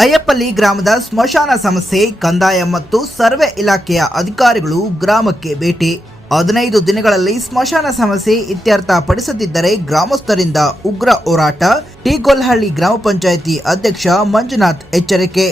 ಅಯ್ಯಪ್ಪಲ್ಲಿ ಗ್ರಾಮದ ಸ್ಮಶಾನ ಸಮಸ್ಯೆ, ಕಂದಾಯ ಮತ್ತು ಸರ್ವೆ ಇಲಾಖೆಯ ಅಧಿಕಾರಿಗಳು ಗ್ರಾಮಕ್ಕೆ ಭೇಟಿ. ಹದಿನೈದು ದಿನಗಳಲ್ಲಿ ಸ್ಮಶಾನ ಸಮಸ್ಯೆ ಇತ್ಯರ್ಥ ಪಡಿಸದಿದ್ದರೆ ಗ್ರಾಮಸ್ಥರಿಂದ ಉಗ್ರ ಹೋರಾಟ. ಟಿಗೊಲ್ಹಳ್ಳಿ ಗ್ರಾಮ ಪಂಚಾಯಿತಿ ಅಧ್ಯಕ್ಷ ಮಂಜುನಾಥ್ ಎಚ್ಚರಿಕೆ.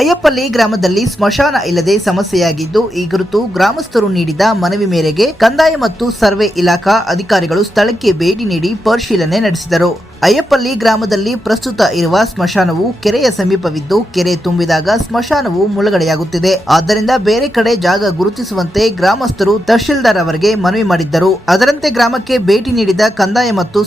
ಅಯ್ಯಪ್ಪಲ್ಲಿ ಗ್ರಾಮದಲ್ಲಿ ಸ್ಮಶಾನ ಇಲ್ಲದೆ ಸಮಸ್ಯೆಯಾಗಿದ್ದು, ಈ ಕುರಿತು ಗ್ರಾಮಸ್ಥರು ನೀಡಿದ ಮನವಿ ಮೇರೆಗೆ ಕಂದಾಯ ಮತ್ತು ಸರ್ವೆ ಇಲಾಖಾ ಅಧಿಕಾರಿಗಳು ಸ್ಥಳಕ್ಕೆ ಭೇಟಿ ನೀಡಿ ಪರಿಶೀಲನೆ ನಡೆಸಿದರು. ಅಯ್ಯಪ್ಪಲ್ಲಿ ಗ್ರಾಮದಲ್ಲಿ ಪ್ರಸ್ತುತ ಇರುವ ಸ್ಮಶಾನವು ಕೆರೆಯ ಸಮೀಪವಿದ್ದು, ಕೆರೆ ತುಂಬಿದಾಗ ಸ್ಮಶಾನವು ಮುಳುಗಡೆಯಾಗುತ್ತಿದೆ. ಆದ್ದರಿಂದ ಬೇರೆ ಕಡೆ ಜಾಗ ಗುರುತಿಸುವಂತೆ ಗ್ರಾಮಸ್ಥರು ತಹಶೀಲ್ದಾರ್ ಅವರಿಗೆ ಮನವಿ ಮಾಡಿದ್ದರು. ಅದರಂತೆ ಗ್ರಾಮಕ್ಕೆ ಭೇಟಿ ನೀಡಿದ ಕಂದಾಯ ಮತ್ತು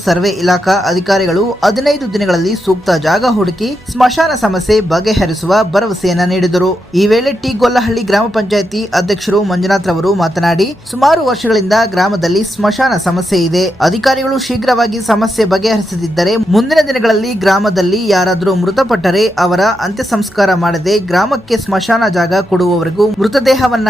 ಸರ್ವೆ ಇಲಾಖಾ ಅಧಿಕಾರಿಗಳು ಹದಿನೈದು ದಿನಗಳಲ್ಲಿ ಸೂಕ್ತ ಜಾಗ ಹುಡುಕಿ ಸ್ಮಶಾನ ಸಮಸ್ಯೆ ಬಗೆಹರಿಸುವ ಭರವಸೆಯನ್ನ ನೀಡಿದರು. ಈ ವೇಳೆ ಟಿ. ಗೊಲ್ಲಹಳ್ಳಿ ಗ್ರಾಮ ಪಂಚಾಯಿತಿ ಅಧ್ಯಕ್ಷರು ಮಂಜುನಾಥ್ ಅವರು ಮಾತನಾಡಿ, ಸುಮಾರು ವರ್ಷಗಳಿಂದ ಗ್ರಾಮದಲ್ಲಿ ಸ್ಮಶಾನ ಸಮಸ್ಯೆ ಇದೆ. ಅಧಿಕಾರಿಗಳು ಶೀಘ್ರವಾಗಿ ಸಮಸ್ಯೆ ಬಗೆಹರಿಸದಿದ್ದರೆ ಮುಂದಿನ ದಿನಗಳಲ್ಲಿ ಗ್ರಾಮದಲ್ಲಿ ಯಾರಾದರೂ ಮೃತಪಟ್ಟರೆ ಅವರ ಅಂತ್ಯ ಸಂಸ್ಕಾರ ಮಾಡದೆ ಗ್ರಾಮಕ್ಕೆ ಸ್ಮಶಾನ ಜಾಗ ಕೊಡುವವರೆಗೂ ಮೃತದೇಹವನ್ನ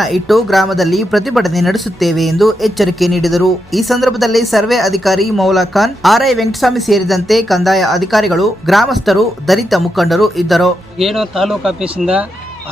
ಇಟ್ಟು ಗ್ರಾಮದಲ್ಲಿ ಪ್ರತಿಭಟನೆ ನಡೆಸುತ್ತೇವೆ ಎಂದು ಎಚ್ಚರಿಕೆ ನೀಡಿದರು. ಈ ಸಂದರ್ಭದಲ್ಲಿ ಸರ್ವೆ ಅಧಿಕಾರಿ ಮೌಲಾ ಖಾನ್, ಆರ್ಐ ವೆಂಕಟಸ್ವಾಮಿ ಸೇರಿದಂತೆ ಕಂದಾಯ ಅಧಿಕಾರಿಗಳು, ಗ್ರಾಮಸ್ಥರು, ದಲಿತ ಮುಖಂಡರು ಇದ್ದರು. ಏನೋ ತಾಲೂಕು ಆಫೀಸಿಂದ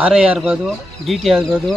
ಆರ್ ಐ ಆಗ್ಬೋದು, ಡಿ ಟಿ ಆಗ್ಬೋದು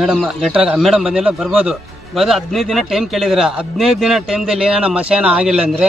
ಮೇಡಮ್ ಲೆಟರ್ ಮೇಡಮ್ ಬಂದಿಲ್ಲ, ಬರ್ಬೋದು. ಬಂದು ಹದಿನೈದು ದಿನ ಟೈಮ್ ಕೇಳಿದ್ರೆ ಹದಿನೈದು ದಿನ ಟೈಮ್ದಲ್ಲಿ ಏನಾರ ಮಶಾನ ಆಗಿಲ್ಲ ಅಂದರೆ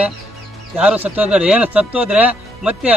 ಯಾರು ಸತ್ತೋದ್ಬೇಡ ಏನು ಸತ್ತೋದ್ರೆ ಮತ್ತೆ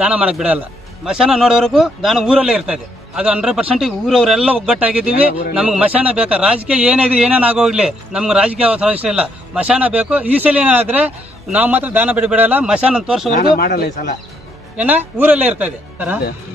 ದಾನ ಮಾಡಕ್ ಬಿಡಲ್ಲ. ಮಶಾನ ನೋಡೋವರೆಗೂ ದಾನ ಊರಲ್ಲೇ ಇರ್ತದೆ ಅದು ಹಂಡ್ರೆಡ್ ಪರ್ಸೆಂಟ್ ಊರವರೆಲ್ಲ ಒಗ್ಗಟ್ಟಾಗಿದ್ದೀವಿ. ನಮ್ಗೆ ಮಶಾನ ಬೇಕಾ? ರಾಜಕೀಯ ಏನಿದು ಏನೇನು ಆಗೋಗ್ಲಿ ನಮ್ಗೆ ರಾಜಕೀಯ ಅವಸರ ಇಲ್ಲ. ಮಶಾನ ಬೇಕು. ಈ ಸಲ ಏನಾದ್ರೆ ನಾವು ಮಾತ್ರ ದಾನ ಬಿಡಬಿಡಲ್ಲ ಮಶಾನ ತೋರಿಸೋವರೆಗೂ ಮಾಡಲ್ಲ ಈ ಸಲ. ಏನ? ಊರಲ್ಲೇ ಇರ್ತದೆ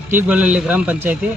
ಟಿ ಗೊಲ್ಲಲ್ಲಿ ಗ್ರಾಮ ಪಂಚಾಯತಿ.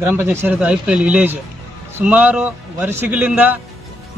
ಗ್ರಾಮ ಪಂಚಾಯತ್ ಸೇರಿದ ಐಪ್ರಿಲ್ ವಿಲೇಜ್ ಸುಮಾರು ವರ್ಷಗಳಿಂದ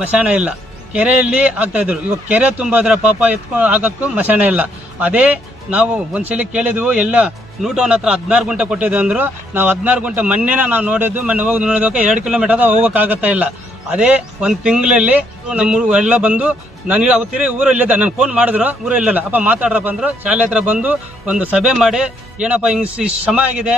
ಮಶಾನ ಇಲ್ಲ. ಕೆರೆಯಲ್ಲಿ ಆಗ್ತಾ ಇದ್ರು. ಇವಾಗ ಕೆರೆ ತುಂಬಿದ್ರೆ ಪಾಪ ಎತ್ಕೊಂಡು ಆಗಕ್ಕೂ ಮಶಾನ ಇಲ್ಲ. ಅದೇ ನಾವು ಒಂದ್ಸಲಿ ಕೇಳಿದ್ವು, ಎಲ್ಲ ನೂಟೋನ್ ಹತ್ರ ಹದಿನಾರು ಗುಂಟೆ ಕೊಟ್ಟಿದ್ವಿ ಅಂದ್ರು. ನಾವು ಹದಿನಾರು ಗುಂಟೆ ಮೊನ್ನೆನ ನಾವು ನೋಡಿದ್ದು ಮೊನ್ನೆ ಹೋಗಿ ನೋಡಿದಕ್ಕೆ ಎರಡು ಕಿಲೋಮೀಟರ್ ಹೋಗೋಕ್ಕಾಗತ್ತಾ ಇಲ್ಲ. ಅದೇ ಒಂದು ತಿಂಗಳಲ್ಲಿ ನಮ್ಮ ಎಲ್ಲ ಬಂದು ನಾನು ಅವತ್ತಿರಿ ಊರಲ್ಲಿದ್ದ ನಾನು ಫೋನ್ ಮಾಡಿದ್ರು ಊರಲ್ಲಿಲ್ಲ ಅಪ್ಪ ಮಾತಾಡ್ರಪ್ಪ ಅಂದ್ರು, ಶಾಲೆ ಹತ್ರ ಬಂದು ಒಂದು ಸಭೆ ಮಾಡಿ, ಏನಪ್ಪ ಹಿಂಗ್ ಶ್ರಮ ಆಗಿದೆ,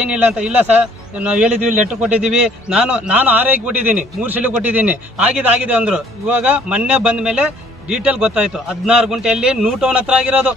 ಏನಿಲ್ಲ ಅಂತ, ಇಲ್ಲ ಸರ್ ನಾವು ಹೇಳಿದ್ವಿ ಲೆಟರ್ ಕೊಟ್ಟಿದ್ದೀವಿ. ನಾನು ನಾನು ಆರೈಕೆ ಕೊಟ್ಟಿದ್ದೀನಿ, ಮೂರು ಸಲ ಕೊಟ್ಟಿದ್ದೀನಿ. ಆಗಿದೆ ಆಗಿದೆ ಅಂದರು. ಇವಾಗ ಮೊನ್ನೆ ಬಂದ ಮೇಲೆ ಡೀಟೇಲ್ ಗೊತ್ತಾಯಿತು. ಹದಿನಾರು ಗುಂಟೆಯಲ್ಲಿ ನೂಟವನ್ ಹತ್ರ ಆಗಿರೋದು.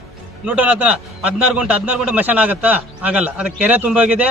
ನೂಟವನ್ ಹತ್ರ. ಹದಿನಾರು ಗುಂಟೆ ಹದಿನಾರು ಗುಂಟೆ ಮಷನ್ ಆಗುತ್ತಾ? ಆಗಲ್ಲ. ಅದು ಕೆರೆ ತುಂಬೋಗಿದೆ.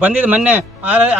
ಬಂದಿದ್ದು ಮೊನ್ನೆ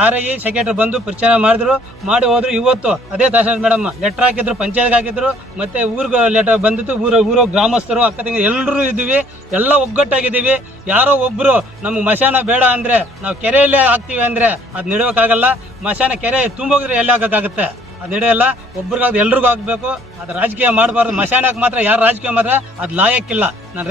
ಆರ್ ಐ ಸೆಕ್ರೆಟರಿ ಬಂದು ಪರಿಚಯ ಮಾಡಿದ್ರು, ಮಾಡಿ ಹೋದ್ರು. ಇವತ್ತು ಅದೇ ತಹಶೀಲ್ ಮೇಡಮ್ ಲೆಟರ್ ಹಾಕಿದ್ರು ಪಂಚಾಯತ್ ಹಾಕಿದ್ರು. ಮತ್ತೆ ಊರ್ಗ ಲೆಟರ್ ಬಂದಿತ್ತು. ಊರ ಊರ ಗ್ರಾಮಸ್ಥರು, ಅಕ್ಕ ತಂಗಿ ಎಲ್ಲರೂ ಇದ್ದೀವಿ. ಎಲ್ಲ ಒಗ್ಗಟ್ಟಾಗಿದ್ದೀವಿ. ಯಾರೋ ಒಬ್ರು ನಮ್ಗೆ ಮಶಾನ ಬೇಡ ಅಂದ್ರೆ, ನಾವು ಕೆರೆಯಲ್ಲೇ ಹಾಕ್ತೀವಿ ಅಂದ್ರೆ ಅದ್ ನಡೆಯೋಕ್ಕಾಗಲ್ಲ ಮಶಾನ ಕೆರೆ ತುಂಬೋಗಿದ್ರೆ ಎಲ್ಲಿ ಹಾಕಕ್ಕಾಗುತ್ತೆ? ಅದು ನಡೆಯಲ್ಲ. ಒಬ್ರಿಗಾಗ ಎಲ್ರಿಗೂ ಆಗ್ಬೇಕು ಅದು ರಾಜಕೀಯ ಮಾಡಬಾರ್ದು. ಮಶಾನಕ್ಕೆ ಮಾತ್ರ ಯಾರು ರಾಜಕೀಯ ಮಾತ್ರ ಅದು ಲಾಯಕ್ಕಿಲ್ಲ. ನಾನು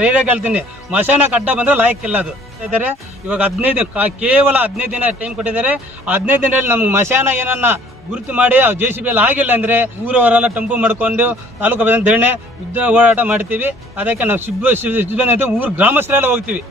ರೈಲ್ವೆ ಹೇಳ್ತೀನಿ ಮಶಾನಕ್ಕೆ ಅಡ್ಡ ಬಂದ್ರೆ ಲಾಯಕ್ಕಿಲ್ಲ ಅದು. ಇದ್ದಾರೆ ಇವಾಗ ಹದಿನೈದು ಕೇವಲ ಹದಿನೈದು ದಿನ ಟೈಮ್ ಕೊಟ್ಟಿದ್ದಾರೆ. ಹದಿನೈದು ದಿನದಲ್ಲಿ ನಮ್ಗೆ ಮಶಾನ ಏನನ್ನ ಗುರುತು ಮಾಡಿ ಜೆ ಸಿ ಬಿ ಅಲ್ಲಿ ಆಗಿಲ್ಲ ಅಂದರೆ ಊರವರೆಲ್ಲ ಟಂಪು ಮಾಡ್ಕೊಂಡು ತಾಲೂಕು ಧರಣಿ, ಯುದ್ಧ ಹೋರಾಟ ಮಾಡ್ತೀವಿ. ಅದಕ್ಕೆ ನಾವು ಸಿಬ್ಬ ಸಿಬ್ಬಂದಿ ಊರು ಗ್ರಾಮಸ್ಥರೆಲ್ಲ ಹೋಗ್ತೀವಿ.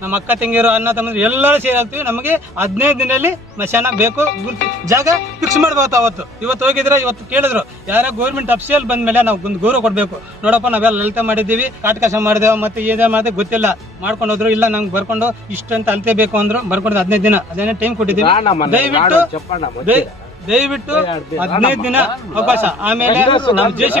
ನಮ್ಮ ಅಕ್ಕ ತಂಗಿಯರು ಅನ್ನ ತಮ್ಮ ಎಲ್ಲರೂ ಸೇರಿ ಹೋಗ್ತೀವಿ ನಮಗೆ ಹದಿನೈದು ದಿನದಲ್ಲಿ ಮಶಾನ ಬೇಕು ಗುರುತಿ ಜಾಗ ಫಿಕ್ಸ್ ಮಾಡ್ಬೋದು ಅವತ್ತು. ಇವತ್ತು ಹೋಗಿದ್ರೆ ಇವತ್ತು ಕೇಳಿದ್ರು ಯಾರ ಗೌರ್ಮೆಂಟ್ ಬಂದ ಮೇಲೆ ನಾವು ಒಂದು ಗೌರವ ಕೊಡಬೇಕು. ನೋಡಪ್ಪ ನಾವೆಲ್ಲ ಲಲಿತ ಮಾಡಿದ್ದೀವಿ ಕಾಟಕಾಶ ಮಾಡಿದೆವು ಮತ್ತೆ ಏನೇ ಮಾಡಿದೆ ಗೊತ್ತಿಲ್ಲ. ಮಾಡ್ಕೊಂಡು ಹೋದ್ರು ಇಲ್ಲ ನಂಗೆ ಬರ್ಕೊಂಡು ಇಷ್ಟು ಅಂತ ಅಳತೆ ಬೇಕು ಅಂದ್ರು ಬರ್ಕೊಂಡು ಹದಿನೈದು ದಿನ. ಅದೇನೇ ಟೈಮ್ ಕೊಟ್ಟಿದ್ದೀವಿ. ದಯವಿಟ್ಟು ರಾಡು, ಚಪ್ಪಣ್ಣ, ಮಜ್ಜಿಗೆ. ದಯ- ದಯವಿಟ್ಟು ಹದಿನೈದು ದಿನ ಅವಕಾಶ ಆಮೇಲೆ ನಮ್ ಜೆ ಸಿ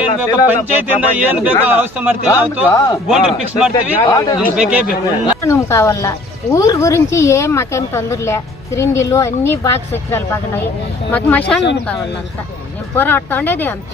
ಏನ್ ಬೇಕು ಪಂಚಾಯತಿಂದ ಏನ್ ಬೇಕು ವ್ಯವಸ್ಥೆ ಮಾಡ್ತೀವಿ ಅವತ್ತು బౌండరీ ఫిక్స్ ಮಾಡ್ತೀವಿ ನಮ್ಗೆ ಬೇಕೇ ಬೇಕು నువ్వు కావాలా ఊరు గురించి ఏం మాకేం తొందరలే సిరిండిలు అన్ని బాగా సెక్రాలు బాగున్నాయి మాకు మశానం కావాలంత నేను పోరాడుతుండేది అంత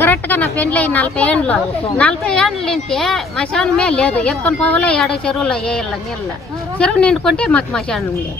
కరెక్ట్ గా నా పెండ్లి నలభై ఏండ్లు నలభై ఏండ్లు నింటే మశానమే లేదు ఎత్తుకొని పోవాలా ఏడో చెరువులో వేయాల నీళ్ళ చెరువు నిండుకుంటే మాకు మశానం లేదు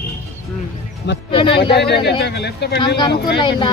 ನಮ್ಗೆ ಅನುಕೂಲ ಇಲ್ಲ.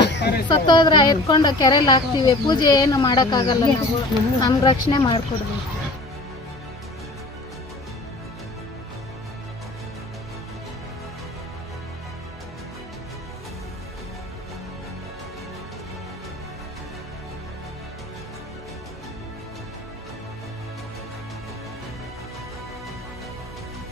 ಸತ್ತೋದ್ರೆ ಎತ್ಕೊಂಡು ಕೆರೆಯಲ್ಲಿ ಹಾಕ್ತಿವಿ. ಪೂಜೆ ಏನು ಮಾಡೋಕ್ಕಾಗಲ್ಲ. ನಮ್ಗೆ ರಕ್ಷಣೆ ಮಾಡಿಕೊಡ್ಬೇಕು.